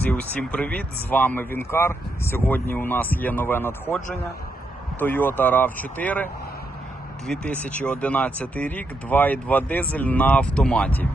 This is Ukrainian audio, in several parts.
Друзі, Усім привіт! З вами Вінкар. Сьогодні у нас є нове надходження Toyota RAV4 2011 рік, 2.2 дизель на автоматі.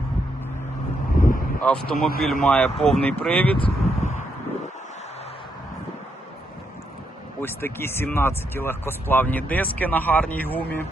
Автомобіль має повний привід. Ось такі 17 легкосплавні диски на гарній гумі.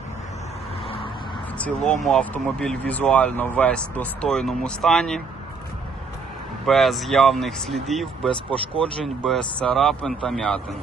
В цілому автомобіль візуально весь в достойному стані без явних слідів, без пошкоджень, без царапин та м'ятин.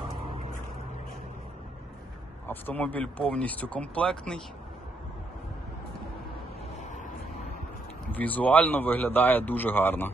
Автомобіль повністю комплектний. Візуально виглядає дуже гарно.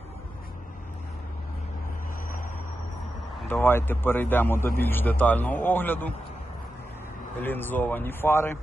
Давайте перейдемо до більш детального огляду. Лінзовані фари.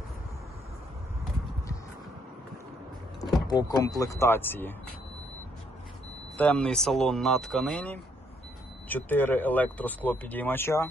По комплектації. Темний салон на тканині, 4 електросклопідіймача,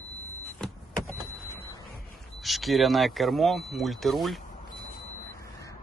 шкіряне кермо, мультируль,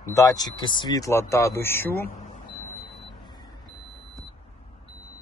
датчики світла та дощу,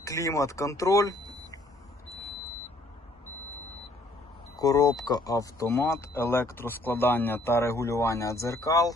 клімат-контроль, коробка автомат, електроскладання та регулювання дзеркал,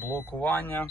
блокування.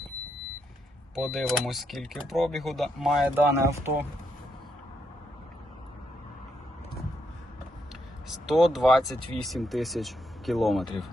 Подивимось, скільки пробігу має дане авто. 128 тисяч кілометрів.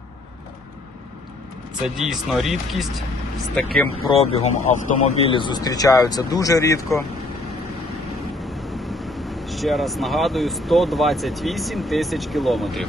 Це дійсно рідкість. З таким пробігом автомобілі зустрічаються дуже рідко. Ще раз нагадую, 128 тисяч кілометрів.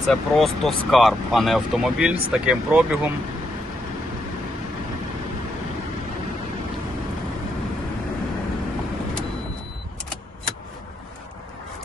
Це просто скарб, а не автомобіль з таким пробігом.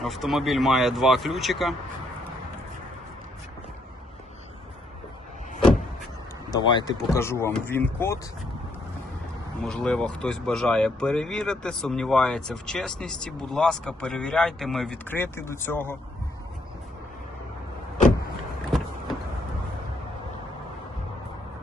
Автомобіль має два ключика. Давайте покажу вам він-код. Можливо, хтось бажає перевірити, сумнівається в чесності. Будь ласка, перевіряйте, ми відкриті до цього.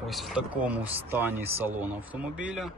Ось в такому стані салон автомобіля.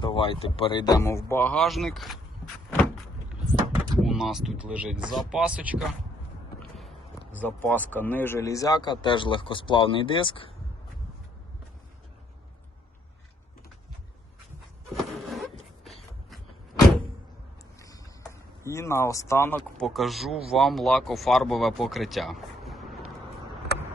Давайте перейдемо в багажник. У нас тут лежить запасочка. Запаска не железяка, теж легкосплавний диск. І наостанок покажу вам лакофарбове покриття.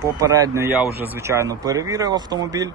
Попередньо я вже, звичайно, перевірив автомобіль.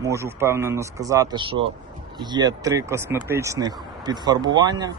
Можу впевнено сказати, що є три косметичних підфарбування.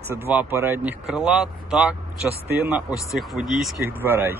Це два передніх крила та частина ось цих водійських дверей.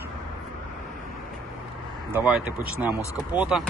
Давайте почнемо з капота.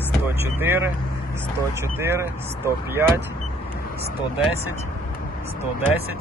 104, 104, 105, 110, 110,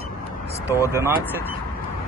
111,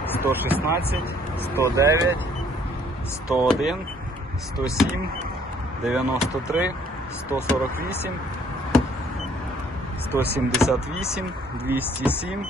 116, 109, 101, 107, 93, 148, 178, 207,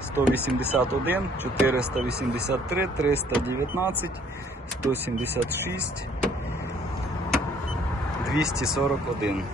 181, 483, 319, 176, 241.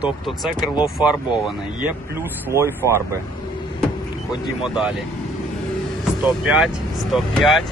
Тобто це крило фарбоване, є плюс слой фарби. Ходімо далі. 105, 105,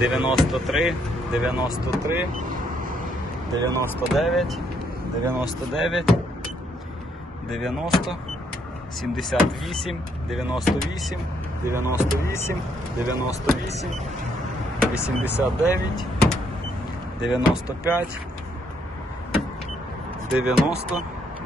93, 93, 99, 99, 90, 78, 98, 98, 98, 89,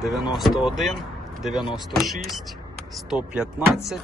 95, 90, 91, 96, 115,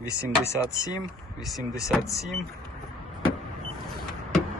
87, 87,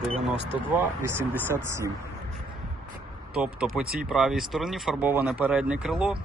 92, 87. Тобто по цій правій стороні фарбоване переднє крило,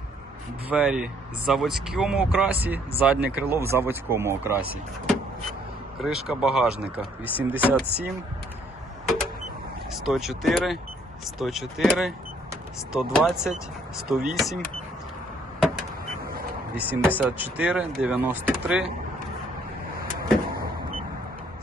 двері в заводському окрасі, заднє крило в заводському окрасі. Кришка багажника 87, 104, 104, 120, 108, 84, 93,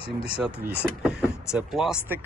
78. Це пластик.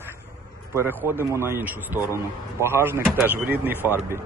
Переходимо на іншу сторону. Багажник теж в рідній фарбі.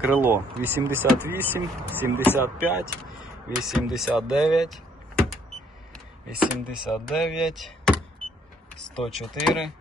Крило 88, 75, 89, 89, 104,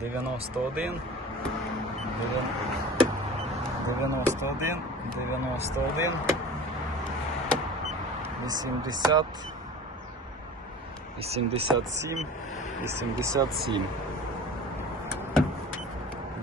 91, 91, 91, 80, 87, 87.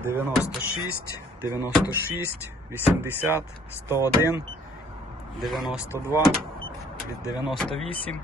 96, 96, 80, 101, 92, від 98,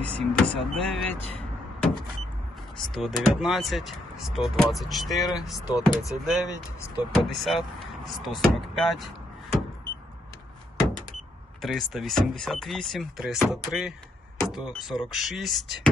89, 119, 124, 139, 150, 145, 388, 303, 146,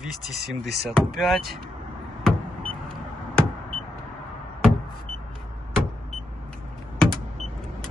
275.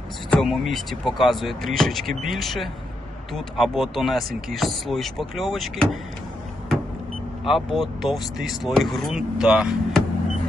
В цьому місці показує трішечки більше. Тут або тонесенький слой шпакльовочки, або товстий слой ґрунта.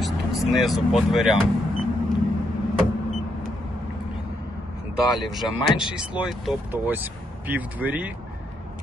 Ось тут знизу по дверям. Далі вже менший слой, тобто ось пів двері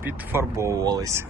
підфарбовувались.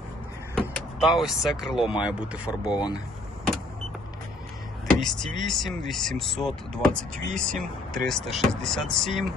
Та ось це крило має бути фарбоване. 208, 828, 367,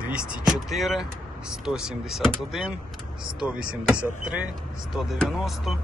204, 171, 183, 190,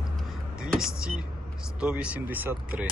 200, 183.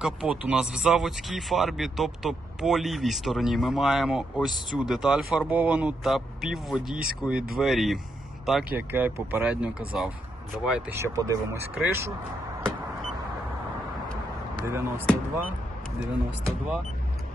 Капот у нас в заводській фарбі, тобто по лівій стороні ми маємо ось цю деталь фарбовану та півводійської двері, так як я й попередньо казав. Давайте ще подивимось кришу. 92, 92,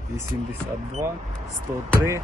82, 103,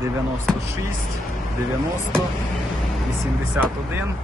96, 90, 81,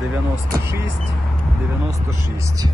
96, 96.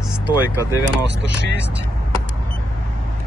Стойка 96,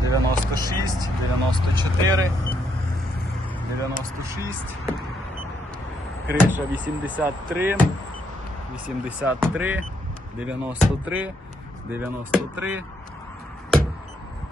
96, 94, 96, криша 83, 83, 93, 93,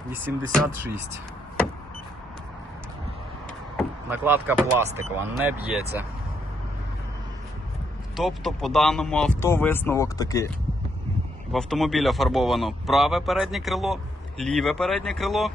86. Накладка пластикова, не б'ється. Тобто по даному авто висновок такий. В автомобіля фарбовано праве переднє крило, ліве переднє крило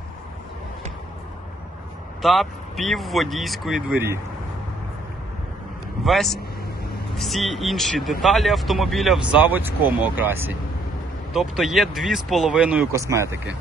та пів водійської двері. Весь всі інші деталі автомобіля в заводському окрасі. Тобто є 2,5 косметики.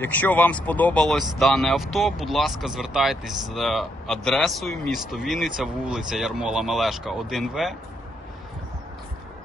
Якщо вам сподобалось дане авто, будь ласка, звертайтесь з адресою місто Вінниця, вулиця Ярмола Мелешка 1В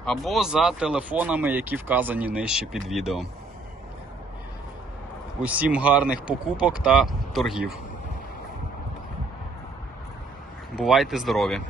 або за телефонами, які вказані нижче під відео. Усім гарних покупок та торгів. Бувайте здорові!